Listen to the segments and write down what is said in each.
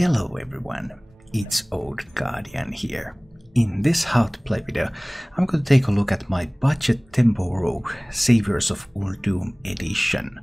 Hello everyone, it's Old Guardian here. In this how to play video, I'm going to take a look at my budget Tempo Rogue Saviors of Uldum edition.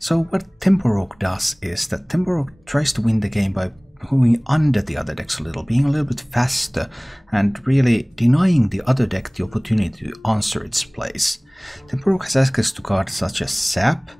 So what Tempo Rogue does is that Tempo Rogue tries to win the game by going under the other decks a little, being a little bit faster and really denying the other deck the opportunity to answer its place. Tempo Rogue has access to cards such as Sap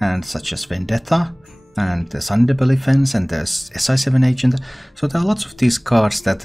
and such as Vendetta, and there's Underbelly Fence and there's SI7 Agent. So there are lots of these cards that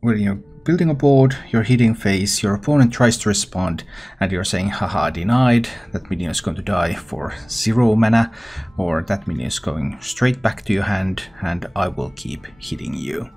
when you're building a board, you're hitting face, your opponent tries to respond, and you're saying, haha, denied, that minion is going to die for zero mana, or that minion is going straight back to your hand, and I will keep hitting you.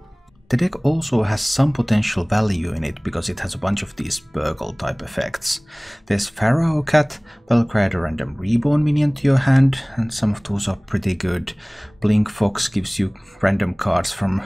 The deck also has some potential value in it because it has a bunch of these Burgle type effects. There's Pharaoh Cat, will create a random reborn minion to your hand, and some of those are pretty good. Blink Fox gives you random cards from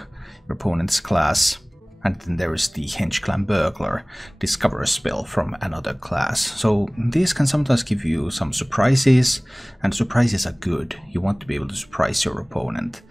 your opponent's class. And then there is the Hench-Clan Burglar, discover a spell from another class. So these can sometimes give you some surprises, and surprises are good. You want to be able to surprise your opponent.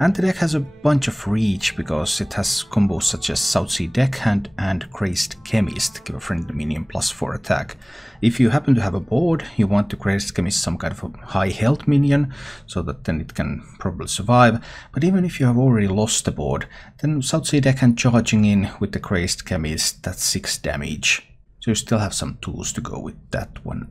And the deck has a bunch of reach because it has combos such as South Southsea Deckhand and Crazed Chemist, give a friendly minion plus 4 attack. If you happen to have a board, you want to Crazed Chemist some kind of a high health minion, so that then it can probably survive. But even if you have already lost the board, then South Southsea Deckhand charging in with the Crazed Chemist, that's 6 damage. So you still have some tools to go with that one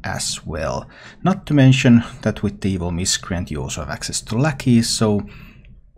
as well. Not to mention that with the Evil Miscreant you also have access to lackeys, so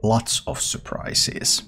lots of surprises.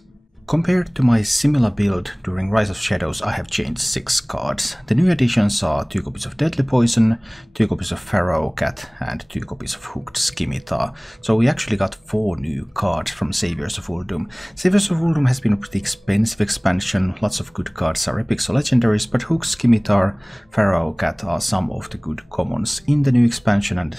Compared to my similar build during Rise of Shadows, I have changed 6 cards. The new additions are 2 copies of Deadly Poison, 2 copies of Pharaoh Cat, and 2 copies of Hooked Scimitar. So we actually got 4 new cards from Saviors of Uldum. Saviors of Uldum has been a pretty expensive expansion, lots of good cards are epics or legendaries, but Hooked Scimitar, Pharaoh Cat are some of the good commons in the new expansion and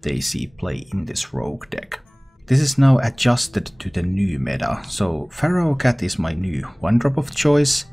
they see play in this rogue deck. This is now adjusted to the new meta, so Pharaoh Cat is my new one drop of choice.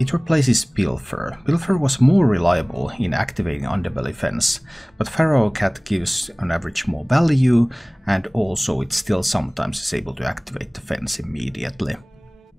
It replaces Pilfer. Pilfer was more reliable in activating Underbelly Fence, but Pharaoh Cat gives on average more value, and also it still sometimes is able to activate the fence immediately.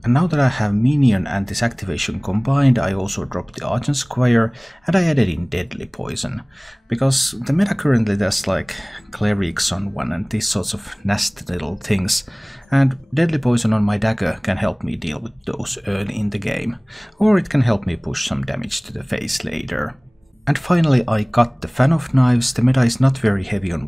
And now that I have Minion and this activation combined, I also dropped the Argent Squire and I added in Deadly Poison. Because the meta currently does like Clerics on one and these sorts of nasty little things. And Deadly Poison on my dagger can help me deal with those early in the game. Or it can help me push some damage to the face later. And finally I got the Fan of Knives, the meta is not very heavy on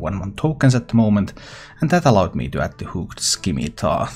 1-1 tokens at the moment, and that allowed me to add the Hooked Scimitar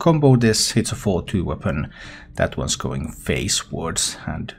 combo this, it's a 4-2 weapon, that one's going facewards, and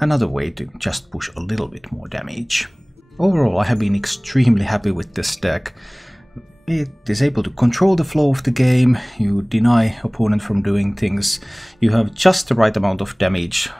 another way to just push a little bit more damage. Overall, I have been extremely happy with this deck. It is able to control the flow of the game, you deny opponent from doing things, you have just the right amount of damage,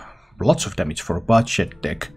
lots of damage for a budget deck,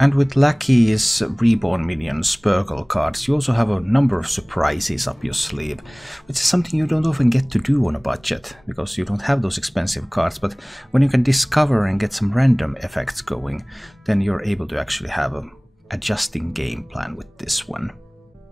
and with Lackey's Reborn Minions Burgle cards, you also have a number of surprises up your sleeve, which is something you don't often get to do on a budget, because you don't have those expensive cards, but when you can discover and get some random effects going, then you're able to actually have a adjusting game plan with this one.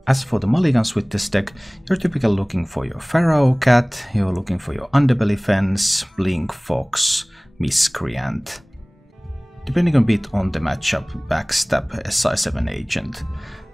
As for the mulligans with this deck, you're typically looking for your Pharaoh Cat, you're looking for your Underbelly Fence, Blink Fox, Miscreant, depending a bit on the matchup, backstab SI7 agent.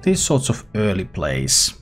These sorts of early plays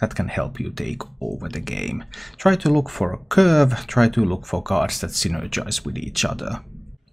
that can help you take over the game. Try to look for a curve, try to look for cards that synergize with each other.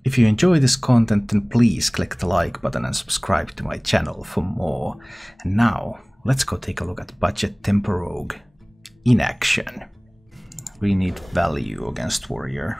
If you enjoy this content then please click the like button and subscribe to my channel for more. And now, let's go take a look at Budget Tempo Rogue in action. We need value against Warrior.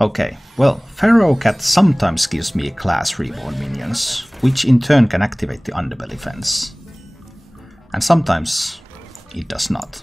Okay, well, Pharaoh Cat sometimes gives me class reborn minions, which in turn can activate the underbelly fence. And sometimes it does not.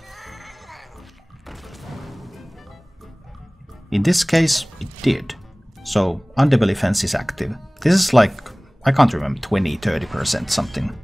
In this case, it did. So underbelly fence is active. This is like, I can't remember, 20-30% something.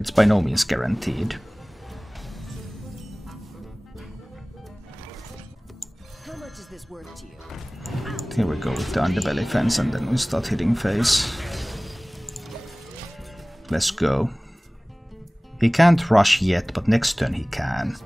It's by no means guaranteed. Here we go with the underbelly fence and then we start hitting face. Let's go. He can't rush yet, but next turn he can.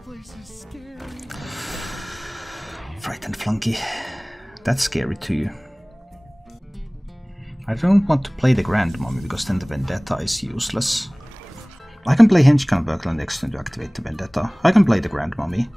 Frightened Flunky. That's scary too. I don't want to play the Grand Mummy because then the Vendetta is useless. I can play Henchman Burglar next turn to activate the Vendetta. I can play the Grand Mummy.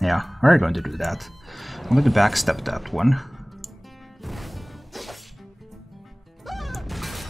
Yeah, we're going to do that. I'm going to backstab that one.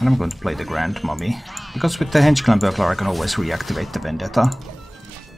And I'm going to play the Grand Mummy. Because with the Henchman Burglar I can always reactivate the Vendetta.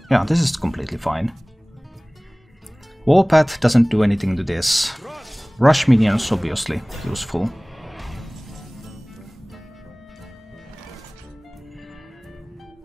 Yeah, this is completely fine. Warpath doesn't do anything to this. Rush minions obviously useful.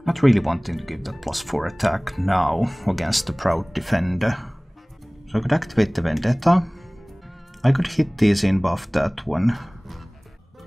Not really wanting to give that plus 4 attack now against the Proud Defender. So I could activate the Vendetta. I could hit these in buff that one.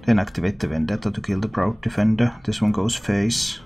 Then activate the Vendetta to kill the Proud Defender. This one goes face.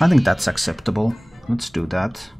I think that's acceptable. Let's do that.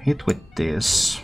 Hit with this.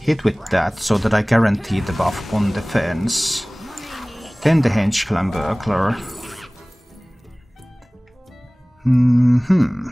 Hit with that, so that I guarantee the buff on defense. Then the Hench-Clan Burglar. Mm hmm.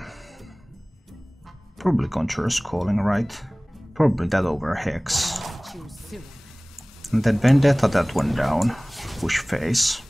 Probably Conjurer's Calling, right? Probably that over Hex. And then Vendetta that one down. Push face.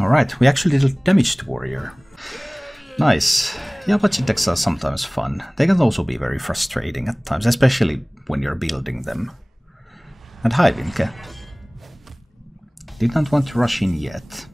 Alright, we actually did damage to Warrior. Nice. Yeah, budget decks are sometimes fun. They can also be very frustrating at times, especially when you're building them. And hi, Vinke. Did not want to rush in yet.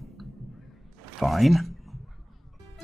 Fine.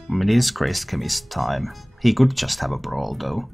I mean, it is Crazed Chemist time. He could just have a brawl, though.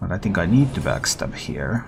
But I think I need to backstab here.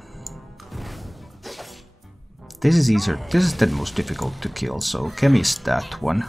This is easier. This is the most difficult to kill, so Chemist that one.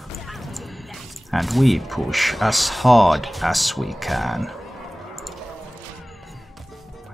And we push as hard as we can.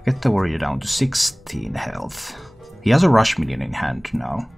Get the warrior down to 16 health. He has a rush minion in hand now.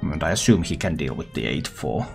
And I assume he can deal with the 8-4.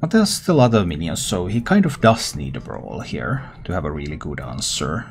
But there's still other minions, so he kind of does need a brawl here to have a really good answer.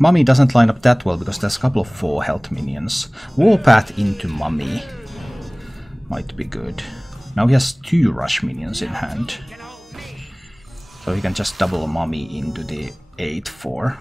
Mummy doesn't line up that well because there's a couple of 4 health minions. Warpath into Mummy might be good. Now he has 2 rush minions in hand. So he can just double Mummy into the 8-4.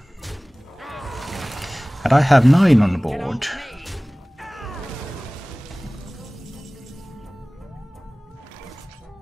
And I have 9 on board.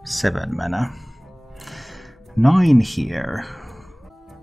Seven mana. Nine here.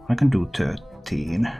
I can do 13.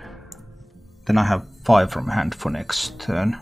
Then I have five from hand for next turn.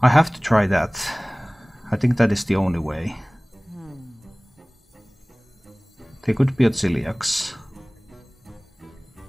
I have to try that. I think that is the only way. They could be at Zilliax.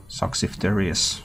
Sucks if there is.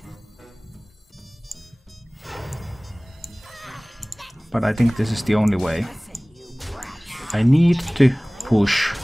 But I think this is the only way. I need to push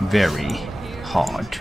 very hard.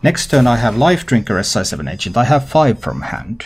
Next turn I have Life Drinker as SI7 Agent. I have 5 from hand.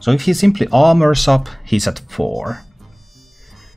So if he simply armors up, he's at 4.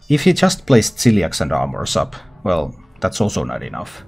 If he just plays Zilliax and armors up, well, that's also not enough.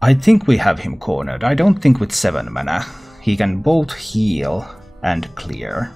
I think we have him cornered. I don't think with 7 mana he can both heal and clear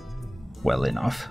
well enough.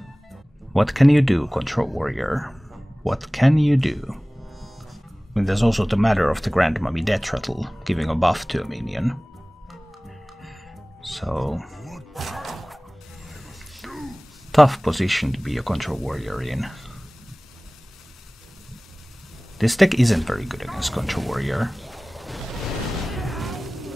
What can you do, Control Warrior? What can you do? There's also the matter of the Grand Mummy giving a buff to a minion. So... Tough position to be a Control Warrior in. This deck isn't very good against Control Warrior.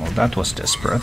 Well, that was desperate.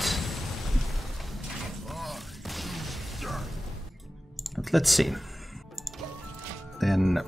But let's see. Then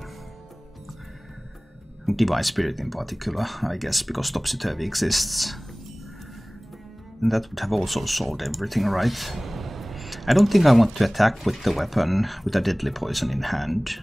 Divine Spirit in particular, I guess, because Topsy-Turvy exists. And that would have also solved everything, right? I don't think I want to attack with the weapon with a deadly poison in hand.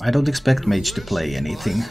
I don't expect Mage to play anything.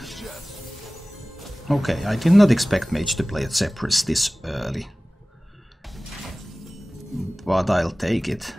Okay, I did not expect Mage to play at Zephrys this early. But I'll take it.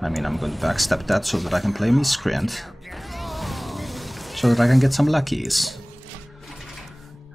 I mean, I'm going to backstab that so that I can play Miscreant. So that I can get some lackeys.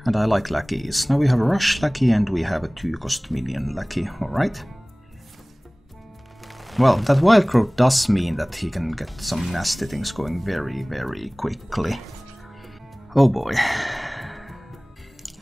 And I like lackeys. Now we have a Rush lackey and we have a 2-cost minion lackey, alright. Well, that Wild Growth does mean that he can get some nasty things going very, very quickly. Oh boy.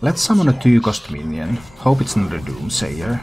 Let's summon a 2 cost minion. Hope it's not a Doomsayer.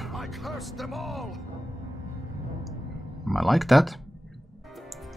I like that.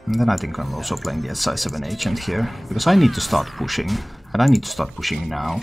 And then I think I'm also playing the SI7 agent here, because I need to start pushing, and I need to start pushing now.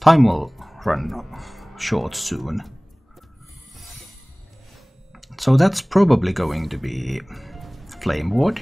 Time will run short soon. So that's probably going to be Flame Ward.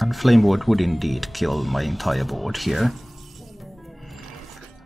And Flame Ward would indeed kill my entire board here.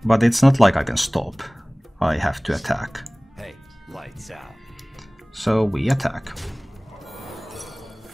But it's not like I can stop. I have to attack. Hey, lights out. So we attack.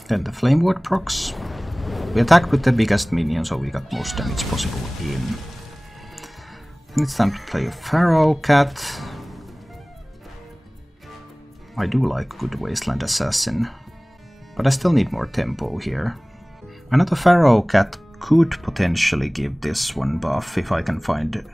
Then the Flame Ward procs. We attacked with the biggest minion, so we got most damage possible in. And it's time to play a Pharaoh Cat. I do like good Wasteland Assassin, but I still need more tempo here. Another Pharaoh Cat could potentially give this one buff if I can find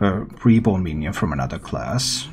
a reborn minion from another class.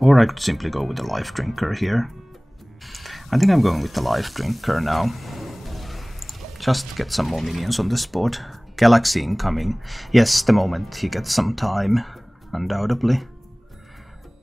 Or I could simply go with the Life Drinker here. I think I'm going with the Life Drinker now. Just get some more minions on the spot. Galaxy incoming. Yes, the moment he gets some time, undoubtedly.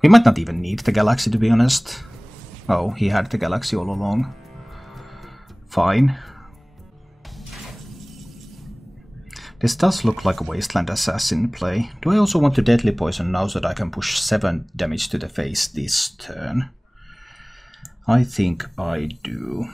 We might not even need the Galaxy to be honest. Oh, he had the Galaxy all along. Fine. This does look like a Wasteland Assassin play. Do I also want to Deadly Poison now so that I can push 7 damage to the face this turn? I think I do.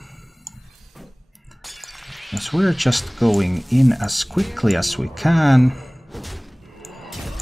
Yes, we're just going in as quickly as we can.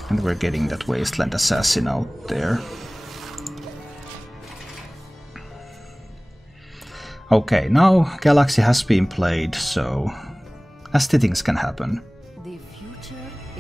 And we're getting that Wasteland Assassin out there. Okay, now Galaxy has been played, so nasty things can happen.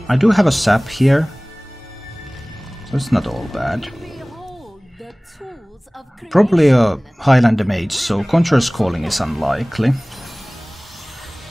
I do have a sap here, so it's not all bad. Probably a Highlander mage, so Conjurer's Calling is unlikely.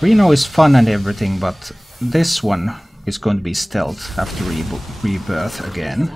Reno is fun and everything, but this one is going to be stealth after re rebirth again.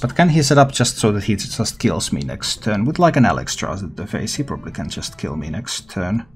But can he set up just so that he just kills me next turn? With like an Alexstrasza at the face, he probably can just kill me next turn.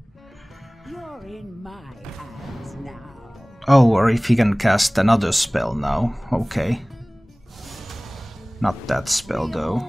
Oh, or if he can cast another spell now. Okay. Not that spell though.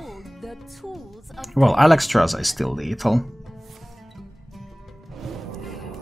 Well, Alexstrasza is still lethal.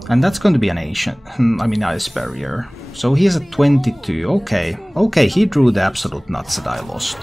And that's going to be an ancient, I mean ice barrier. So he's at 22, okay. Okay, he drew the absolute nuts that I lost.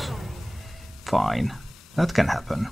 Fine, that can happen.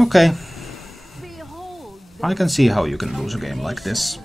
Okay. I can see how you can lose a game like this.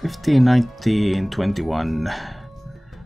15, 19, 21,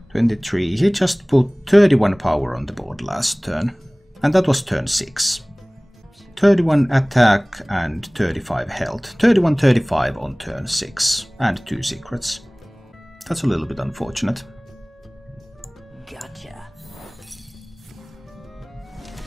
23. He just put 31 power on the board last turn. And that was turn 6. 31 attack and 35 health. 31 35 on turn 6 and 2 secrets. That's a little bit unfortunate. Gotcha.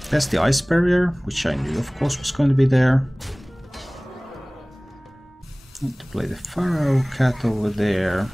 There's the ice barrier, which I knew of course was going to be there. Need to play the Pharaoh Cat over there.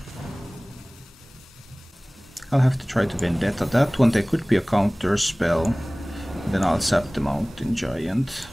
I'll have to try to Vendetta that one. There could be a counter spell. Then I'll sap the Mountain Giant.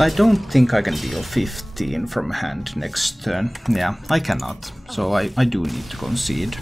I don't think I can deal 15 from hand next turn. Yeah, I cannot. So I, I do need to concede.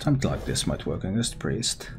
Something like this might work against Priest.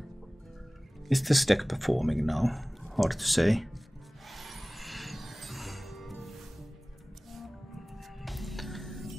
Is this deck performing now? Hard to say.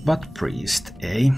But Priest, eh?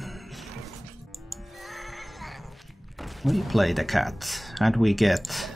We play the cat, and we get...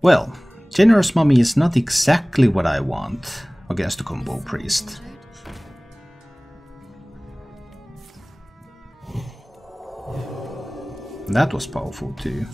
Well, Generous Mummy is not exactly what I want against a combo priest. That was powerful too.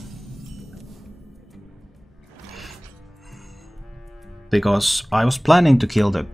Because I was planning to kill the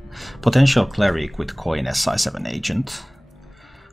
potential cleric with coin SI7 agent.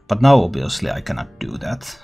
But now obviously I cannot do that.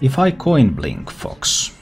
If I coin Blink Fox,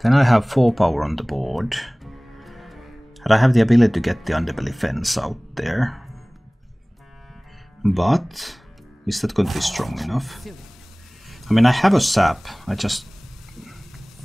then I have 4 power on the board. And I have the ability to get the underbelly fence out there. But is that going to be strong enough? I mean I have a sap, I just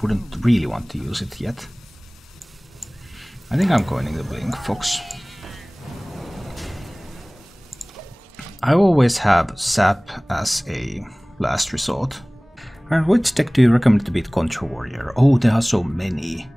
wouldn't really want to use it yet. I think I'm coining the Blink Fox. I always have Sap as a last resort. And which deck do you recommend to beat Control Warrior? Oh, there are so many.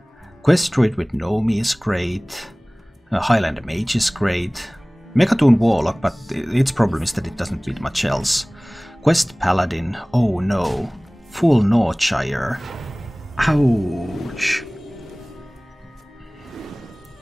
Quest Druid with Nomi is great. Uh, Highlander Mage is great. Mecha'thun Warlock, but its problem is that it doesn't beat much else. Quest Paladin, oh no. Full Northshire. Ouch.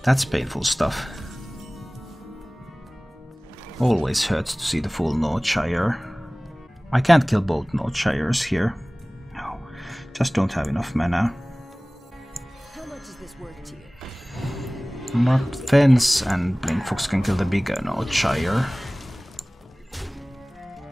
That's painful stuff. Always hurts to see the full Northshire. I can't kill both Northshires here. No, just don't have enough mana. How much is this worth to you? But Fence and Blinkfox can kill the bigger Northshire.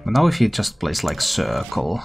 But now if he just plays like Circle...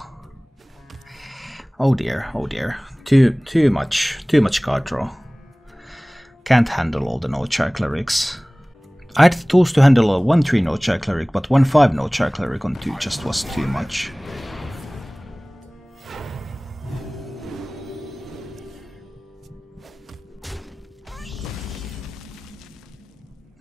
Oh dear, oh dear. Too too much, too much card draw. Can't handle all the Northshire clerics. I had the tools to handle a 1-3 Northshire cleric, but 1-5 Northshire cleric on 2 just was too much.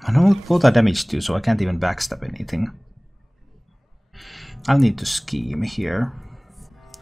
I know what I damage to, so I can't even backstab anything. I'll need to scheme here.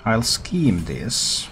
I'll scheme this.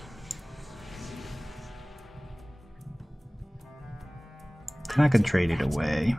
Then I can trade it away.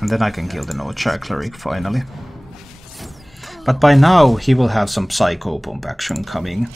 And then I can kill the Northshire Cleric finally. But by now he will have some Psychopomp action coming.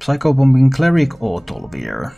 Psychopomping Cleric or Tolvir?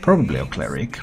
Probably a Cleric.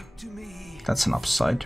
That's an upside.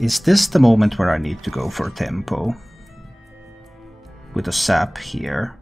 Is this the moment where I need to go for tempo? With a sap here.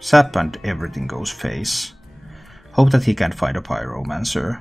Sap and everything goes face. Hope that he can find a Pyromancer.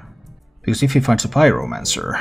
Because if he finds a Pyromancer,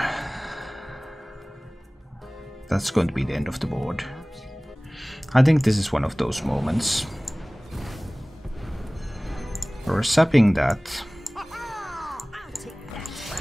that's going to be the end of the board. I think this is one of those moments. We're sapping that.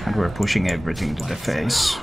And we're pushing everything to the face.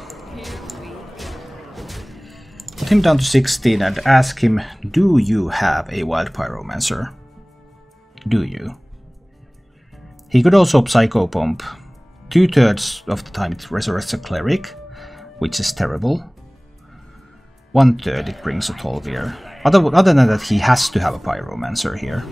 Him down to 16 and ask him, do you have a Wild Pyromancer? Do you? He could also Psychopomp. Two-thirds of the time it resurrects a Cleric, which is terrible. One-third it brings a Tolvir. Other, other than that, he has to have a Pyromancer here.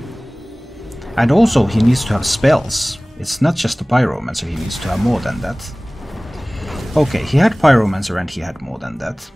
And also, he needs to have spells. It's not just a Pyromancer, he needs to have more than that. Okay, he had Pyromancer and he had more than that.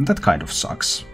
That kind of sucks.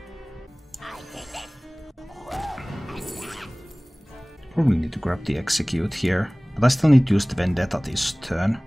Probably need to grab the execute here, but I still need to use the vendetta this turn.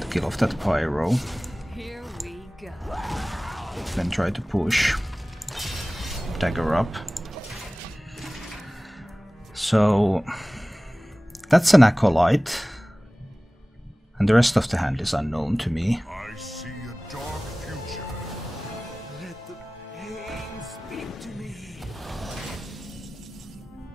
To kill off that pyro. Here we go. Then try to push. Dagger up. So that's an acolyte. And the rest of the hand is unknown to me.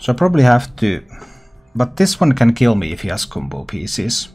So I probably have to... But this one can kill me if he has combo pieces.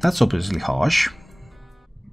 That's obviously harsh.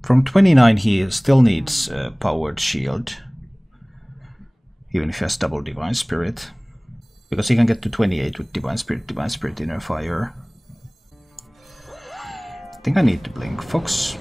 From 29 he still needs a Power Word: Shield. Even if he has double Divine Spirit. Because he can get to 28 with Divine Spirit, Divine Spirit Inner Fire. I think I need to blink Fox.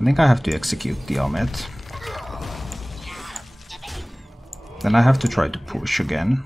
I think I have to execute the Amet. Then I have to try to push again.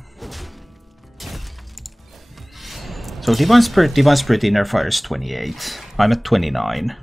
So Divine Spirit, Divine Spirit Inner Fire is 28. I'm at 29.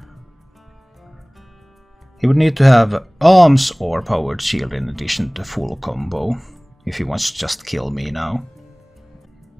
He would need to have arms or Power Word: Shield in addition to full combo. If he wants to just kill me now.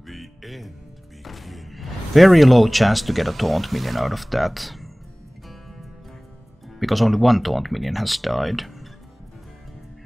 The end. Very low chance to get a taunt minion out of that because only one taunt minion has died.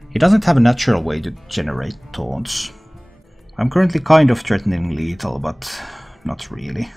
He doesn't have a natural way to generate taunts. I'm currently kind of threatening lethal, but not really.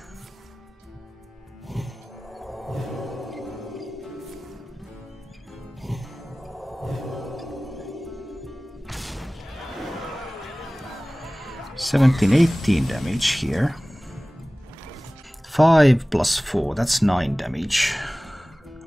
Seventeen, eighteen damage here. 5 plus 4, that's 9 damage.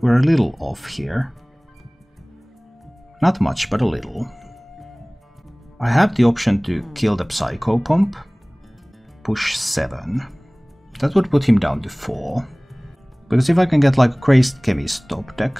We're a little off here. Not much, but a little. I have the option to kill the Psychopomp. Push 7. That would put him down to 4. Because if I can get like a Crazed Chemist top deck,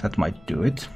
that might do it.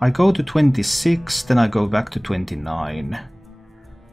I go to 26, then I go back to 29.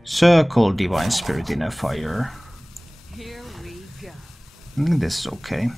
Circle Divine Spirit Inner Fire. Here we go. Mm, Mm, this is okay.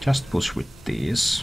Just push with these.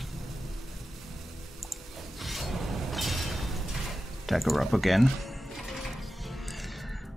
Dagger up again.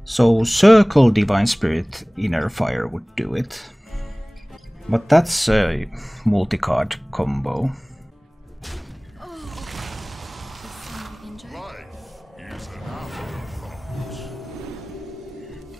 So Circle Divine Spirit Inner Fire would do it. But that's a multi-card combo. Injured?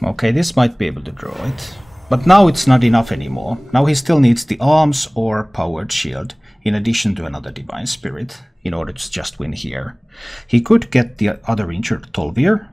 Okay, this might be able to draw it. But now it's not enough anymore. Now he still needs the arms or Power Word: Shield, in addition to another divine spirit, in order to just win here. He could get the other injured Tolvir,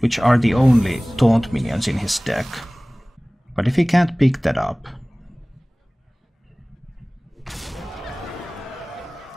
which are the only taunt minions in his deck. But if he can't pick that up...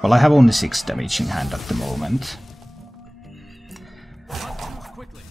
Well, I have only 6 damage in hand at the moment.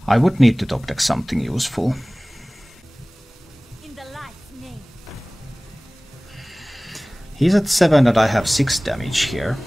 I would need to top deck something useful. In the light's name. He's at 7 and I have 6 damage here.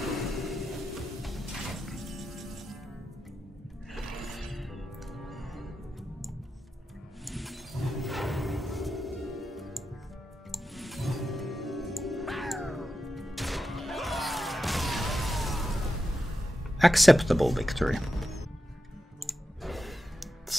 Acceptable victory.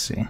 See.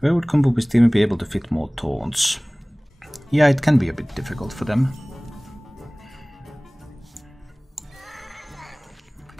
Where would Combo Steam be able to fit more taunts? Yeah, it can be a bit difficult for them.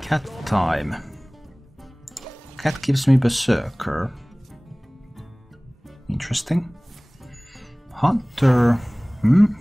Cat time. Cat gives me Berserker. Interesting. Hunter. Hmm?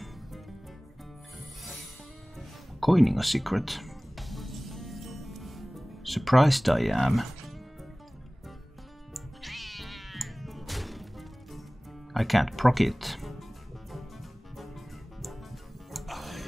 Coining a secret. Surprised I am. I can't proc it.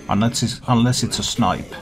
Unless it's, unless it's a snipe.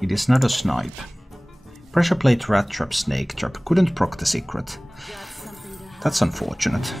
It is not a snipe. Pressure plate, rat trap, snake trap. Couldn't proc the secret. That's unfortunate.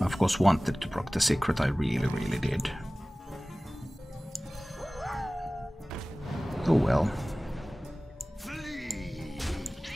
I of course wanted to proc the secret, I really, really did. Oh well.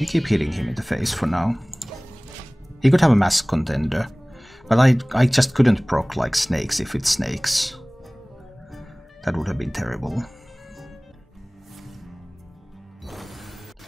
We keep hitting him in the face for now. He could have a Masked Contender. But I, I just couldn't proc like snakes if it's snakes. That would have been terrible.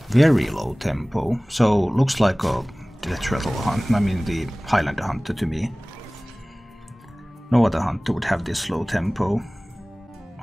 Very low tempo, so looks like a Death hunt, I mean the Highlander Hunter to me. No other hunter would have this low tempo.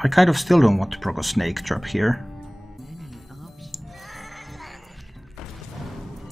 I kind of still don't want to proc a snake trap here.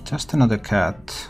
Just another cat.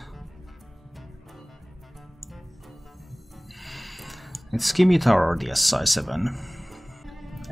It's or the SI7.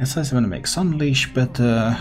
SI7 makes Unleash better.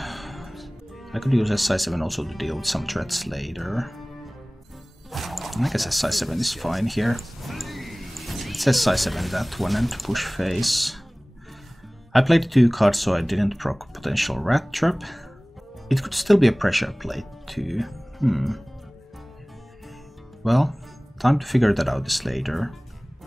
I could use SI7 also to deal with some threats later. I guess SI7 is fine here. It's SI7 that one and to push face. I played two cards so I didn't proc potential rat trap. It could still be a pressure plate too. Hmm. Well, time to figure that out this later.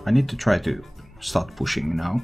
I need to try to start pushing now.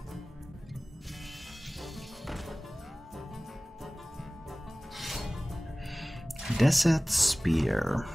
Desert Spear.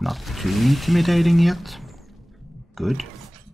Not too intimidating yet. Good.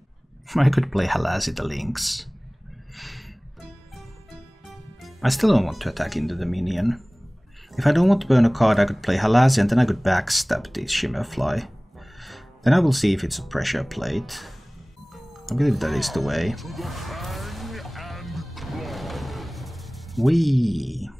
I could play Halazzi the Lynx. I still don't want to attack into the minion. If I don't want to burn a card, I could play Halazzi and then I could backstab the Shimmerfly. Then I will see if it's a pressure plate. I believe that is the way. Wee.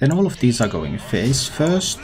Then all of these are going face first.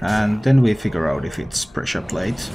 And then we figure out if it's pressure plate.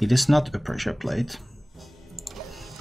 It is not a pressure plate.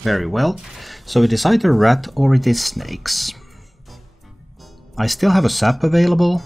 Very well. So it is either rat or it is snakes. I still have a sap available.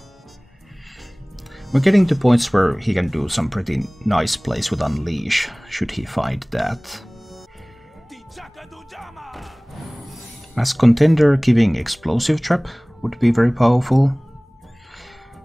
We're getting to points where he can do some pretty nice plays with Unleash, should he find that. As contender, giving Explosive Trap would be very powerful.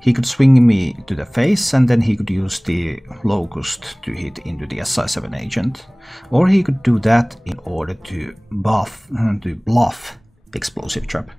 He could swing me to the face and then he could use the Locust to hit into the SI7 agent. Or he could do that in order to buff, to bluff Explosive Trap.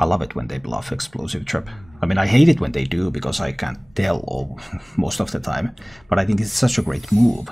I love it when they bluff Explosive Trap. I mean, I hate it when they do because I can't tell all, most of the time, but I think it's such a great move.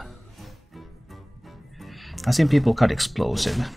I've seen people cut Explosive.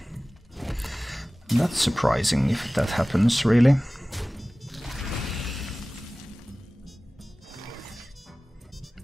That's surprising if that happens, really.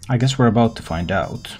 I guess we're about to find out.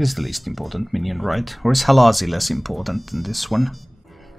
Is the least important minion, right? Or is Halazzi less important than this one?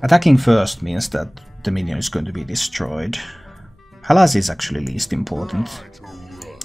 Attacking first means that the minion is going to be destroyed. Halazzi is actually least important.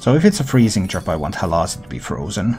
So if it's a freezing trap, I want Halazzi to be frozen.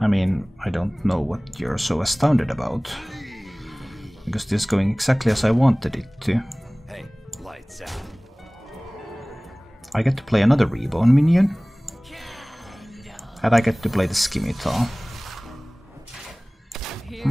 I mean, I don't know what you're so astounded about. Because this is going exactly as I wanted it to. Hey, lights out. I get to play another Reborn minion. And I get to play the Scimitar.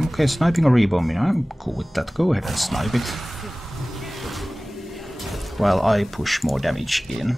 Okay, sniping a Reborn minion, I'm cool with that. Go ahead and snipe it. While I push more damage in.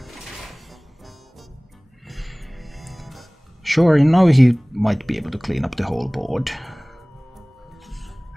Sure, now he might be able to clean up the whole board.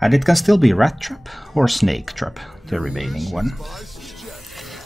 And it can still be Rat Trap or Snake Trap, the remaining one.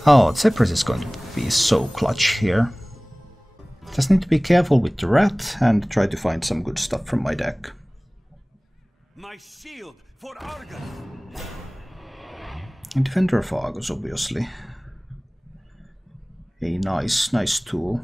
Oh, Zephrys is going to be so clutch here. Just need to be careful with the rat and try to find some good stuff from my deck. My shield for Argus. And Defender of Argus, obviously. A nice, nice tool.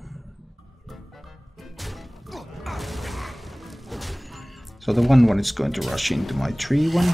So the one one is going to rush into my tree one.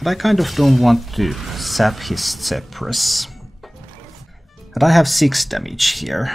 And I kind of don't want to sap his Zephrys. And I have 6 damage here.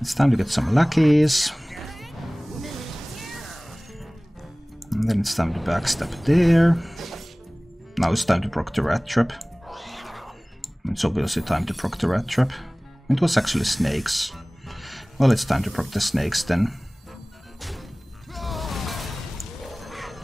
It's time to get some luckies. And then it's time to backstab there. Now it's time to proc the rat trap. It's obviously time to proc the rat trap. It was actually snakes. Well, it's time to proc the snakes then.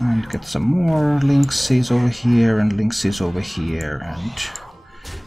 And get some more Lynxes over here and Lynxes over here and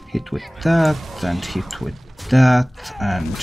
hit with that and hit with that and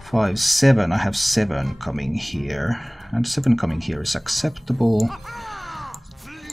5, 7. I have 7 coming here and 7 coming here is acceptable.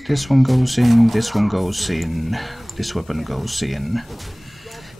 This one goes in, this one goes in, this weapon goes in.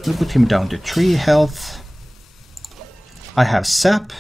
We'll put him down to 3 health. I have sap,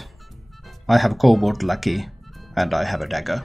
I have kobold lackey and I have a dagger.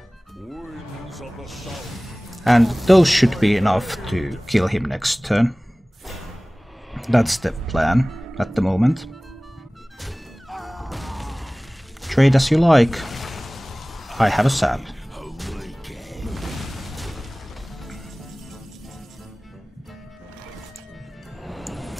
And those should be enough to kill him next turn. That's the plan at the moment. Trade as you like. I have a sap.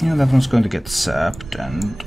Yeah, that one's going to get sapped and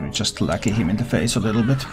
we just lucky him in the face a little bit.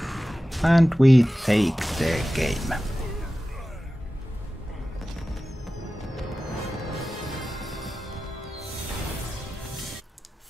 And we take the game.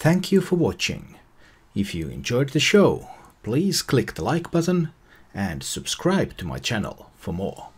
Thank you for watching. If you enjoyed the show, please click the like button and subscribe to my channel for more.